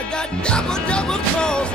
I got double, double crossed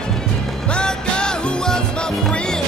by a guy who was my friend.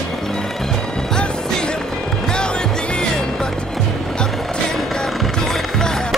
I see him now and then, but I pretend I'm doing fine.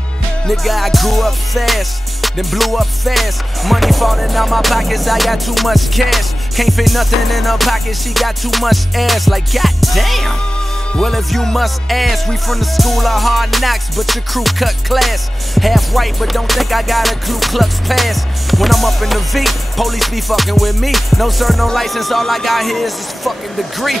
Nigga, I grew up fast, then blew up fast. Money falling out my pockets, I got too much cash. Can't fit nothing in her pocket, she got too much ass. Like, goddamn. Well, if you must ask, we from the school of hard knocks, but your crew cut class. Half right, but don't think I got a Ku Klux pass. When I'm up in the V, police be fucking with me. No sir, no license, all I got here is this fucking degree.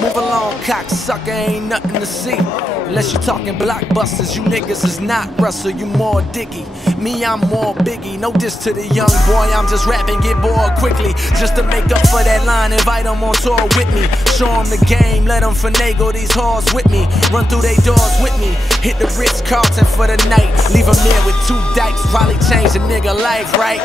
Move along, cocksucker, ain't nothing to see. Unless you talking blockbusters, you niggas is not Russell, you more Dicky. Me, I'm more Biggie. No diss to the young boy, I'm just rapping, get bored quickly. Just to make up for that line, invite them on tour with me. Show them the game, let them finagle these halls with me. Run through they doors with me. Hit the Ritz Carlton for the night. Leave them there with two dikes, probably change a nigga life, right?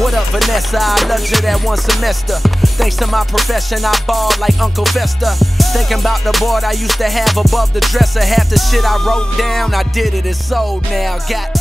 What up, Vanessa? I loved you that one semester. Thanks to my profession, I balled like Uncle Fester. Thinking about the board I used to have above the dresser. Half the shit I wrote down, I did it, it's sold now. Got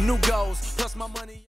new goals, plus my money.